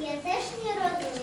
Я теж не родила.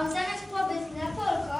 on zamiast pobyć na polko,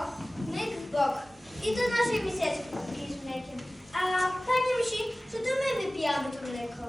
myk w bok i do naszej miseczki z mlekiem. A pani myśli, że to my wypijamy to mleko.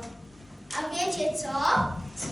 A wiecie co? Co?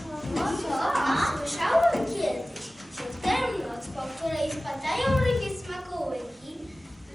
co? A? Słyszałam kiedyś, że w tę noc, po której spadają ryby smakołyki,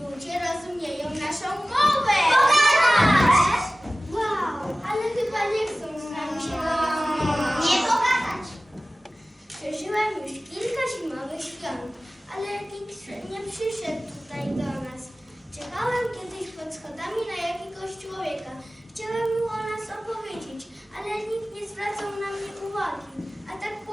ludzie rozumieją naszą moc.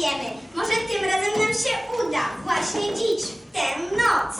Może tym razem nam się uda. Właśnie dziś, w tę noc.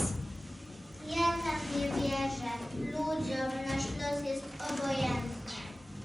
Ja tak nie wierzę. Ludziom nasz los jest obojętny.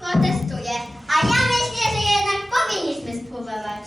Protestuję. A ja myślę, że jednak powinniśmy spróbować.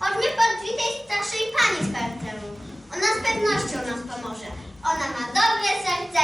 Chodźmy pod tej starszej pani z kartelu. Ona z pewnością nas pomoże. Ona ma dobre serce,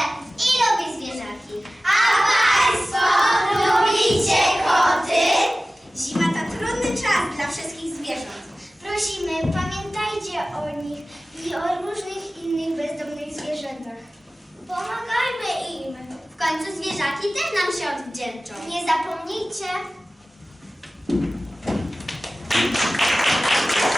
wdzięczą. Nie zapomnijcie!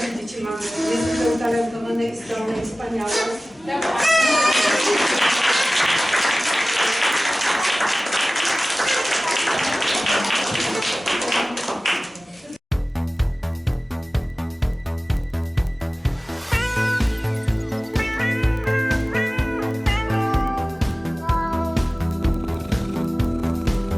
Że dzieci mamy niezwykle utalentowane i zdolne i wspaniałe.